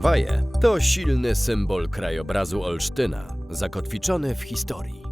Tramwaje to silny symbol krajobrazu Olsztyna, zakotwiczony w historii.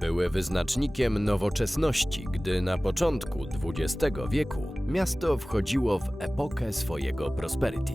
Były wyznacznikiem nowoczesności, gdy na początku XX wieku miasto wchodziło w epokę swojego prosperity.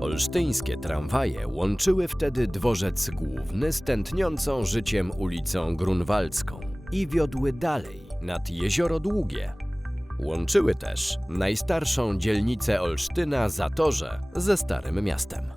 Olsztyńskie tramwaje łączyły wtedy dworzec główny z tętniącą życiem ulicą Grunwaldzką i wiodły dalej nad Jezioro Długie. Łączyły też najstarszą dzielnicę Olsztyna Zatorze ze Starym Miastem.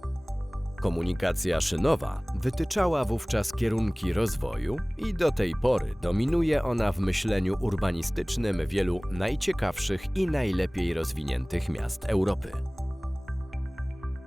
Komunikacja szynowa wytyczała wówczas kierunki rozwoju i do tej pory dominuje ona w myśleniu urbanistycznym wielu najciekawszych i najlepiej rozwiniętych miast Europy.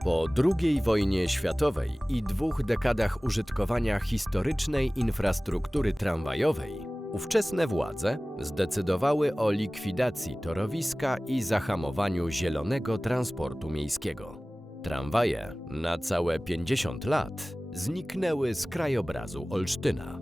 Po II wojnie światowej i dwóch dekadach użytkowania historycznej infrastruktury tramwajowej, ówczesne władze zdecydowały o likwidacji torowiska i zahamowaniu zielonego transportu miejskiego. Tramwaje na całe 50 lat zniknęły z krajobrazu Olsztyna.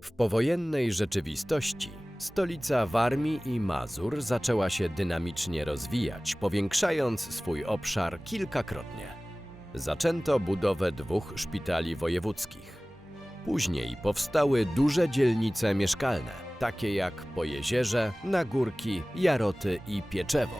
W powojennej rzeczywistości stolica Warmii i Mazur zaczęła się dynamicznie rozwijać, powiększając swój obszar kilkakrotnie. Zaczęto budowę dwóch szpitali wojewódzkich. Później powstały duże dzielnice mieszkalne, takie jak Pojezierze, Nagórki, Jaroty i Pieczewo,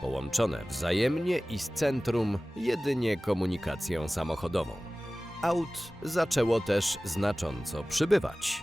połączone wzajemnie i z centrum jedynie komunikacją samochodową. Aut zaczęło też znacząco przybywać.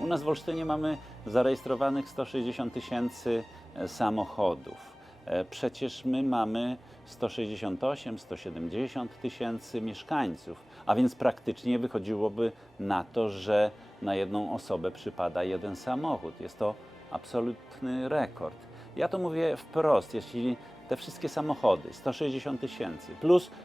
U nas w Olsztynie mamy zarejestrowanych 160 tysięcy e, samochodów. E, Przecież my mamy 168-170 tysięcy mieszkańców, a więc praktycznie wychodziłoby na to, że na jedną osobę przypada jeden samochód. Jest to absolutny rekord. Ja to mówię wprost, jeśli te wszystkie samochody, 160 tysięcy, plus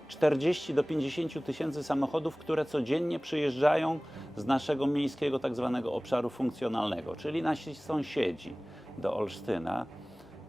40 do 50 tysięcy samochodów, które codziennie przyjeżdżają z naszego miejskiego tak zwanego obszaru funkcjonalnego, czyli nasi sąsiedzi do Olsztyna,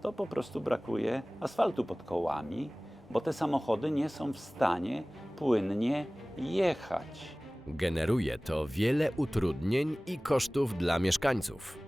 to po prostu brakuje asfaltu pod kołami, bo te samochody nie są w stanie płynnie jechać. Generuje to wiele utrudnień i kosztów dla mieszkańców.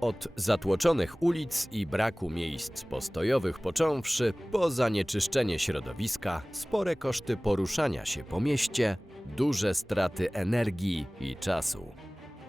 Od zatłoczonych ulic i braku miejsc postojowych począwszy, po zanieczyszczenie środowiska, spore koszty poruszania się po mieście, duże straty energii i czasu.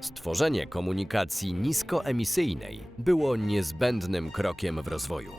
Stworzenie komunikacji niskoemisyjnej było niezbędnym krokiem w rozwoju.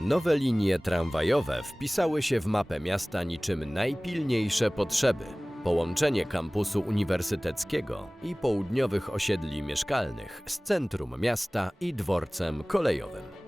Nowe linie tramwajowe wpisały się w mapę miasta niczym najpilniejsze potrzeby. Połączenie kampusu uniwersyteckiego i południowych osiedli mieszkalnych z centrum miasta i dworcem kolejowym.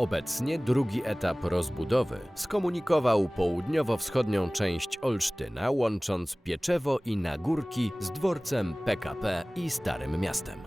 Obecnie drugi etap rozbudowy skomunikował południowo-wschodnią część Olsztyna, łącząc Pieczewo i Nagórki z dworcem PKP i Starym Miastem.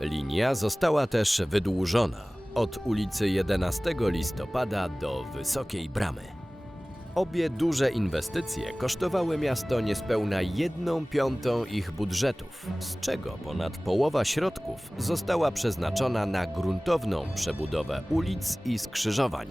Linia została też wydłużona od ulicy 11 listopada do Wysokiej Bramy. Obie duże inwestycje kosztowały miasto niespełna 1 piątą ich budżetów, z czego ponad połowa środków została przeznaczona na gruntowną przebudowę ulic i skrzyżowań,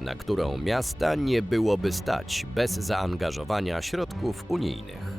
na którą miasta nie byłoby stać bez zaangażowania środków unijnych.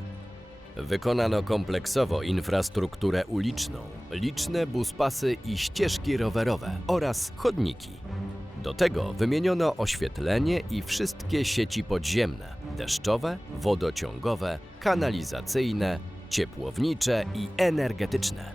Wykonano kompleksowo infrastrukturę uliczną, liczne buspasy i ścieżki rowerowe oraz chodniki. Do tego wymieniono oświetlenie i wszystkie sieci podziemne deszczowe, wodociągowe, kanalizacyjne, ciepłownicze i energetyczne.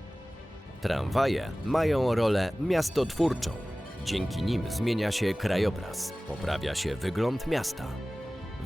Tramwaje mają rolę miastotwórczą. Dzięki nim zmienia się krajobraz, poprawia się wygląd miasta.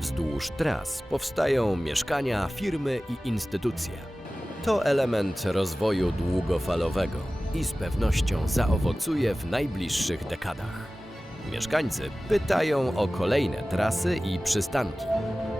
Wzdłuż tras powstają mieszkania, firmy i instytucje. To element rozwoju długofalowego i z pewnością zaowocuje w najbliższych dekadach. Mieszkańcy pytają o kolejne trasy i przystanki.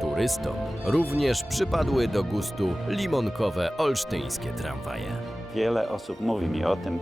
Turystom również przypadły do gustu limonkowe olsztyńskie tramwaje. Wiele osób mówi mi o tym,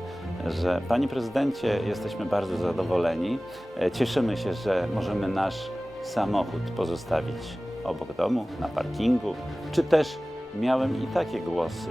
że Panie Prezydencie, jesteśmy bardzo zadowoleni. E, Cieszymy się, że możemy nasz samochód pozostawić obok domu, na parkingu, czy też miałem i takie głosy.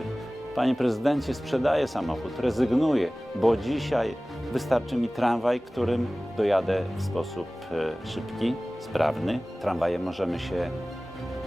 Panie Prezydencie, sprzedaję samochód, rezygnuję, bo dzisiaj wystarczy mi tramwaj, którym dojadę w sposób e, szybki, sprawny. Tramwajem możemy się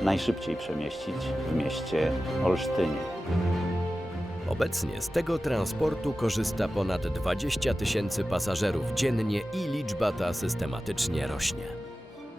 najszybciej przemieścić w mieście Olsztynie. Obecnie z tego transportu korzysta ponad 20 tysięcy pasażerów dziennie i liczba ta systematycznie rośnie.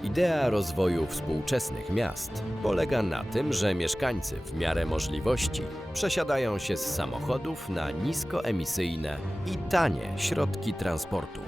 Idea rozwoju współczesnych miast polega na tym, że mieszkańcy w miarę możliwości przesiadają się z samochodów na niskoemisyjne i tanie środki transportu.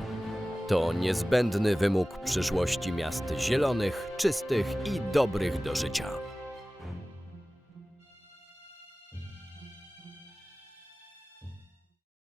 To niezbędny wymóg przyszłości miast zielonych, czystych i dobrych do życia.